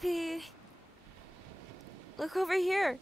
Baby. Look over here.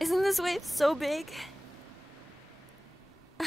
Isn't this wave so big?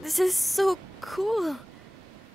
this is so cool.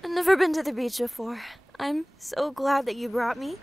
I've never been to the beach before. I'm so glad that you brought me.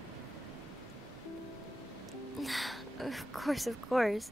Of course, of course.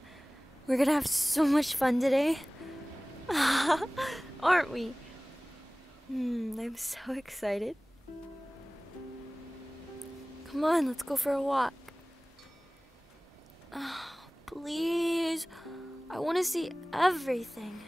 We're gonna have so much fun today. Aren't we? Hmm, I'm so excited. Come on, let's go for a walk. Oh, please. I want to see everything.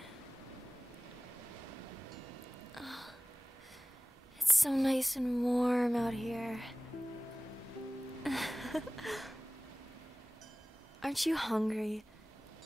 Oh, it's so nice and warm out here. Aren't you hungry?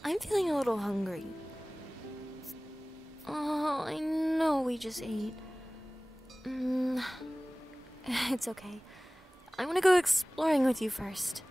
I'm feeling a little hungry. Oh, I know we just ate. Mm, it's okay. I want to go exploring with you first.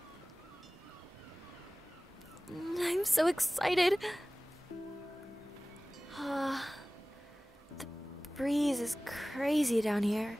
I'm so excited. Uh, the breeze is crazy down here.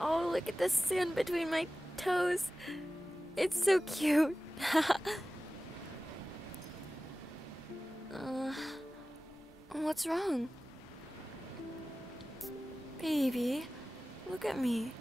Oh, look at the sand between my toes. It's so cute. uh, what's wrong? Baby, look at me.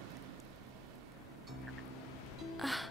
Ah.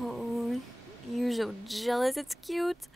Oh, you're so jealous. It's cute.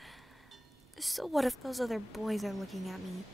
So, what if those other boys are looking at me?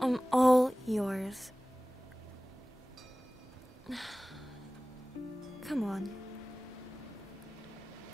I'm all yours. Come on.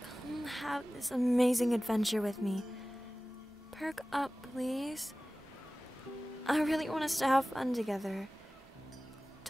Come have this amazing adventure with me. Perk up, please. I really want us to have fun together.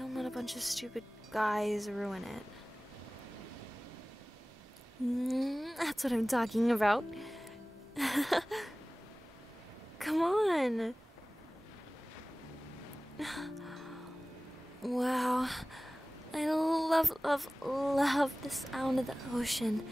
Don't let a bunch of stupid guys ruin it. Mm, that's what I'm talking about. Come on. Wow. I love, love, love the sound of the ocean.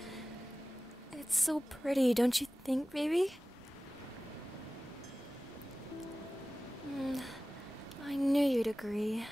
It's so pretty, don't you think, baby? Mm, I knew you'd agree.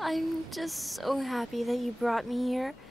I'm just so happy that you brought me here.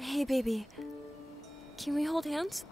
Hey, baby. Can we hold hands?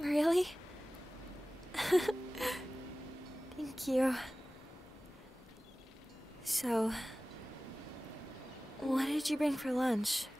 Really? Thank you. So, what did you bring for lunch?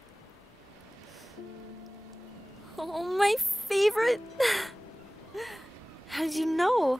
Oh, my favorite! How did you know?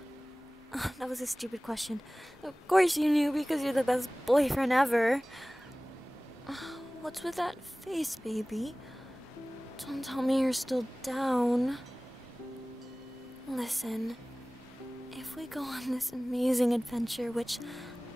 That was a stupid question. Of course you knew because you're the best boyfriend ever. What's with that face, baby? Don't tell me you're still down. Listen, if we go on this amazing adventure, which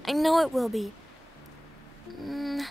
I know it will be, mm,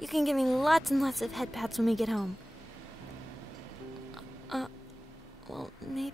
you can give me lots and lots of head pats when we get home.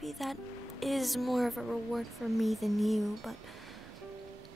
Maybe that is more of a reward for me than you, but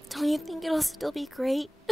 don't you think it'll still be great?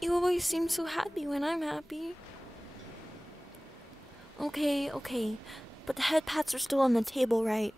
you always seem so happy when I'm happy. Okay, okay, but the head pats are still on the table, right?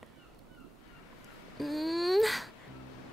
Mm,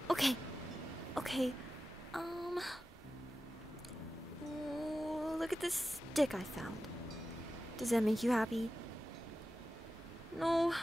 okay, okay, um, look at this stick I found. Does that make you happy? No.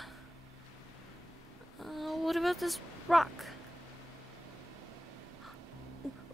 Uh, what about this rock?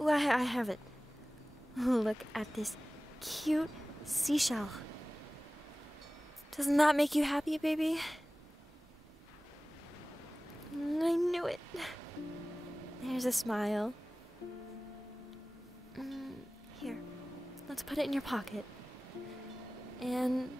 Ooh, I, I have it. Look at this cute seashell. Doesn't that make you happy, baby? I knew it. There's a smile. Mm, here, let's put it in your pocket. And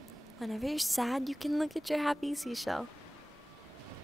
whenever you're sad, you can look at your happy seashell.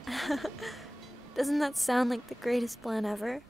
Doesn't that sound like the greatest plan ever?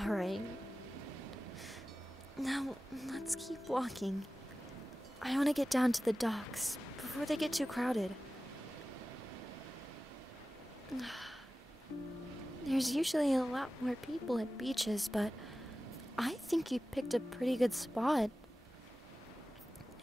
Alright. Now, let's keep walking. I want to get down to the docks before they get too crowded. There's usually a lot more people at beaches, but I think you picked a pretty good spot.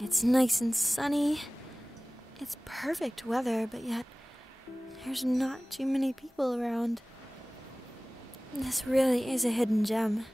It's nice and sunny. It's perfect weather, but yet there's not too many people around. This really is a hidden gem,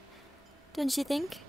don't you think?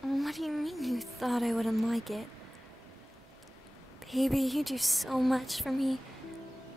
What do you mean you thought I wouldn't like it? Baby, you do so much for me.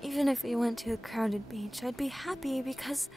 Even if we went to a crowded beach, I'd be happy because,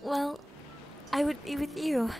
well, I would be with you.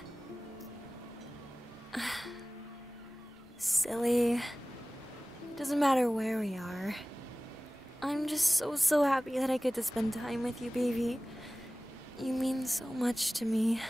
Silly. It doesn't matter where we are. I'm just so, so happy that I get to spend time with you, baby. You mean so much to me.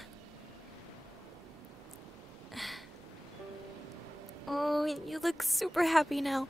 Oh, you look super happy now.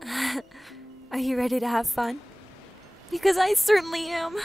Are you ready to have fun? Because I certainly am.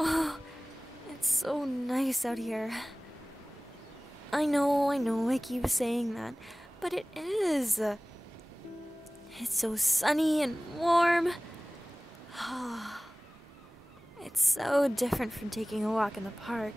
Oh, it's so nice out here. I know, I know, I keep saying that, but it is. Uh, it's so sunny and warm. It's so different from taking a walk in the park.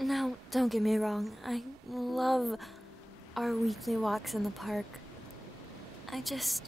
Now, don't get me wrong, I love our weekly walks in the park. I just.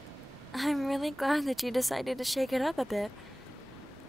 I'm really glad that you decided to shake it up a bit.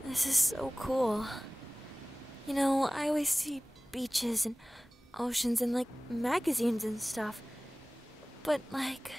This is so cool. You know, I always see beaches and oceans and like magazines and stuff. But like,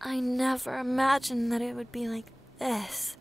I never imagined that it would be like this.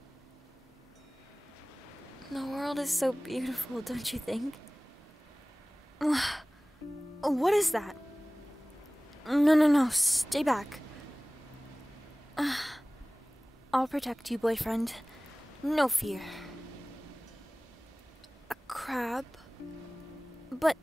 The world is so beautiful, don't you think? what is that? No, no, no, stay back. I'll protect you, boyfriend. No fear. A crab? But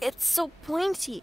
it's so pointy.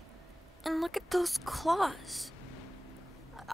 And look at those claws.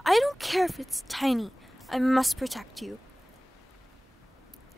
I don't care if it's tiny. I must protect you.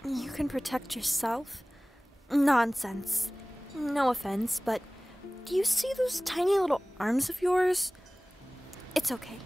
You can protect yourself? Nonsense. No offense, but do you see those tiny little arms of yours? It's okay.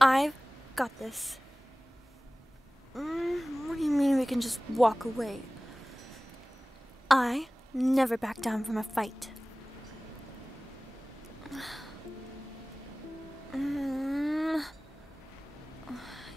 I've got this. Mm, what do you mean we can just walk away? I never back down from a fight.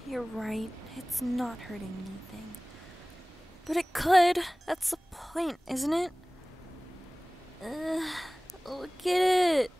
You're right. It's not hurting anything. But it could. That's the point, isn't it? Look at it.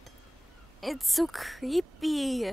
It's so creepy.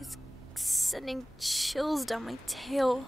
It's sending chills down my tail.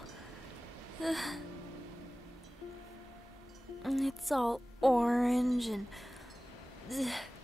It's all orange and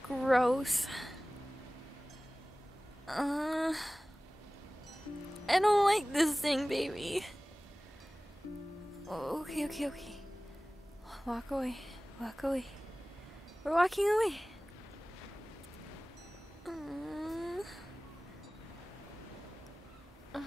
gross. Uh, I don't like this thing, baby. Oh, okay, okay, okay. Walk away. Walk away. We're walking away. Uh,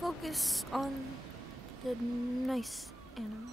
focus on the nice animals.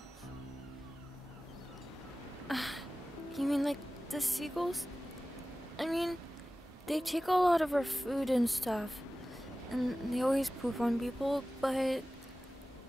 Uh, you mean like the seagulls? I mean, they take a lot of our food and stuff. And they always poop on people, but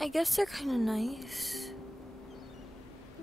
I guess they're kind of nice.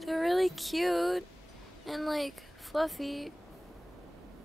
They're really cute and like fluffy.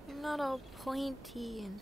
They're not all pointy and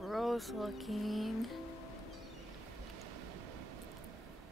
gross looking.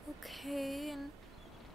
Okay, and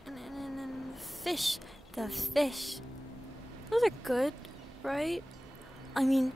and, and, and, the fish. The fish. Those are good, right? I mean,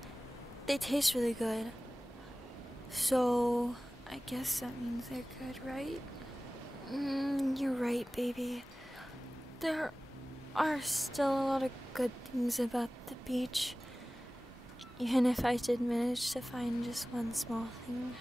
they taste really good. So, I guess that means they're good, right? Mm, you're right, baby. There are still a lot of good things about the beach. Even if I did manage to find just one small thing.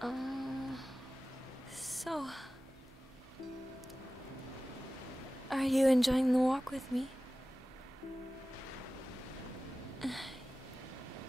Um, so. Are you enjoying the walk with me?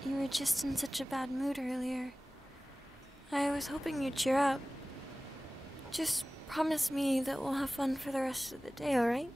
You were just in such a bad mood earlier. I was hoping you'd cheer up. Just promise me that we'll have fun for the rest of the day, alright?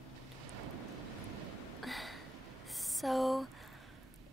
So,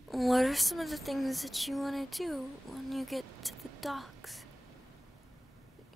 what are some of the things that you want to do when you get to the docks?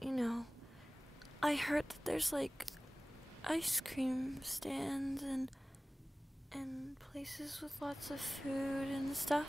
You know, I heard that there's like ice cream stands and and places with lots of food and stuff.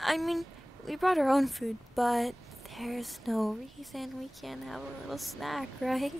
I mean, we brought our own food, but there's no reason we can't have a little snack, right?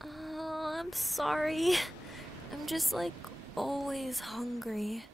Oh, I'm sorry. I'm just like always hungry.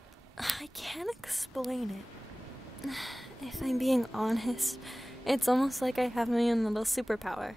I can't explain it. If I'm being honest, it's almost like I have my own little superpower.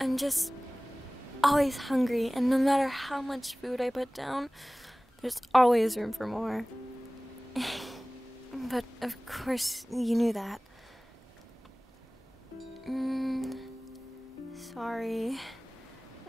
I'm just always hungry, and no matter how much food I put down, there's always room for more. but of course, you knew that. Mm, sorry.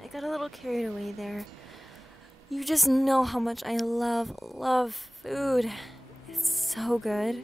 I got a little carried away there. You just know how much I love, love food. It's so good.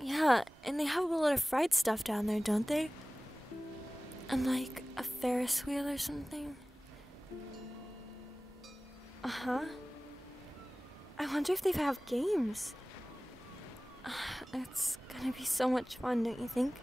Yeah, and they have a lot of fried stuff down there, don't they? And like a Ferris wheel or something? Uh huh. I wonder if they have games. It's gonna be so much fun, don't you think?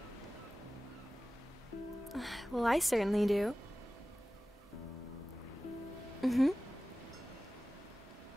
Well, I certainly do. Mm hmm.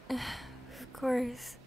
of course.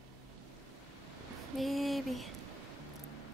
Maybe.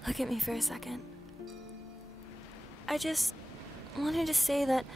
Look at me for a second. I just wanted to say that,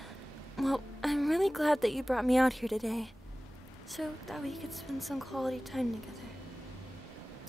well, I'm really glad that you brought me out here today. So that we could spend some quality time together.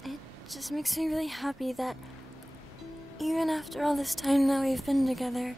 It just makes me really happy that even after all this time that we've been together,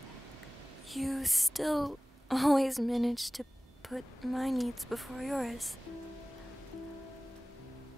you still always manage to put my needs before yours.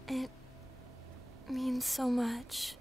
It means so much.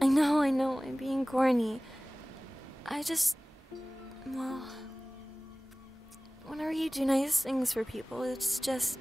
I know, I know, I'm being corny. I just. Well. Whenever you do nice things for people, it's just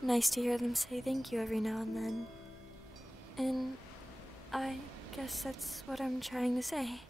nice to hear them say thank you every now and then. And I guess that's what I'm trying to say.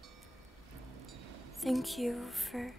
Thank you for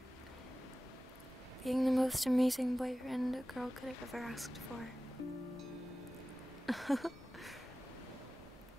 being the most amazing boyfriend a girl could have ever asked for.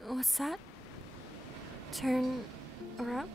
What's that? turn around?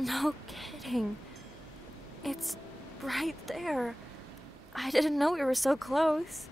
No kidding. It's right there. I didn't know we were so close.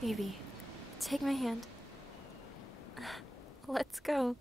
Baby, take my hand. Let's go.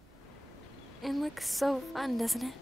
It looks so fun, doesn't it?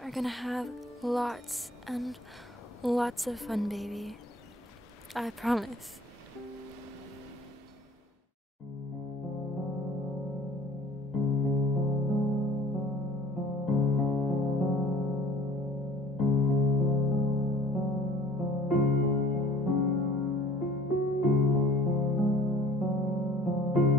We're gonna have lots and lots of fun, baby. I promise.